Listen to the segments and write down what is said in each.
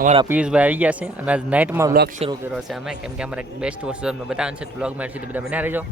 અમારા પિયુષભાઈ આવી ગયા છે અને આજ નાઇટમાં બ્લોગ શરૂ કર્યો છે અમે. કેમ કે અમારે બેસ્ટ વસ્તુ તમને બતાવવાનું છે. બ્લોગ મેળ સુધી બધા બના રહેજો.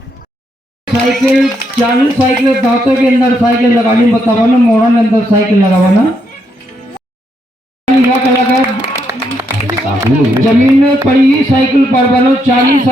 સાયકલ ચાલુ સાયકલ દાંતો કે અંદર સાયકલ લગાવીને બતાવવાના મોડાની અંદર સાયકલ લગાવવાના. જમીન પડી સાયકલ પાડવાનો ચાલીસ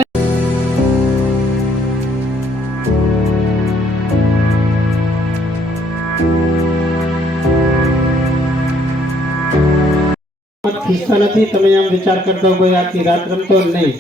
पड़ी हुई साइकिल पर बनो चालू साइकिल ખિસ્સા નથી તમે આમ વિચાર કરતા હોય આખી રાત રમતો નહીં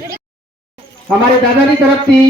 અમારે દાદાની તરફથી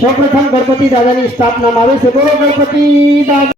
સૌપ્રથમ ગણપતિ દાદાની સ્થાપના આવે છે બોલો ગણપતિ દાદા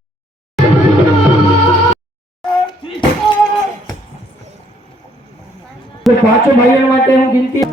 તો પાંચો ભાઈઓ માટે હું ગિનતી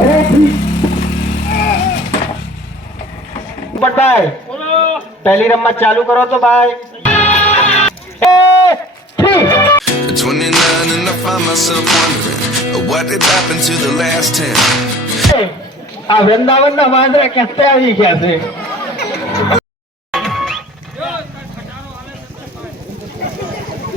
અરે please. ભાઈ પહેલી રમત ચાલુ કરો At 29 and I find myself wondering uh, what did happen to the last 10. આ વૃંદાવનના વાંદરા ક્યાંથી આવી ગયા છે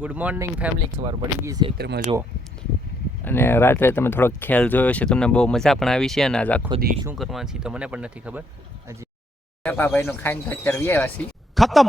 ગુડ મોર્નિંગ ફેમિલી સવાર પડી ગઈ છે એકરમાં જુઓ. અને રાત્રે તમે થોડોક ખ્યાલ જોયો છે તમને બહુ મજા પણ આવી છે અને આજ આખો દી શું કરવાનું છે તો મને પણ નથી ખબર. હજી ભાઈનો ખાઈને તો અત્યારે વ્યવાસી છીએ. ખતમ.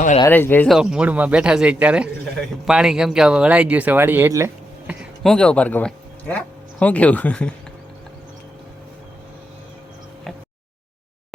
અમારા હરેશભાઈ જો મૂળમાં બેઠા છે અત્યારે. પાણી કેમ કે હવે વળાઈ ગયું છે વાળી એટલે. શું કેવું ભાર્ગવભાઈ? શું કેવું?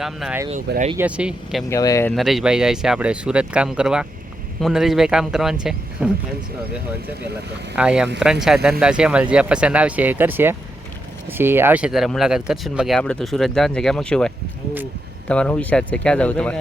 ગામના હાઈવે ઉપર આવી ગયા છીએ. કેમ કે હવે નરેશભાઈ જાય છે આપણે સુરત કામ કરવા. હું નરેશભાઈ કામ કરવાનું છે. હા એમ ત્રણ ચાર ધંધા છે. અમારે જે પસંદ આવશે એ કરશે. પછી આવશે ત્યારે મુલાકાત કરશું ને બાકી આપણે તો સુરત જવાનું છે. કેમ ભાઈ? તમારો શું વિચાર છે? ક્યાં જવું તમારે?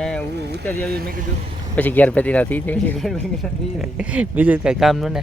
પછી ઘેર પતિ નથી બીજું કઈ કામનું ને.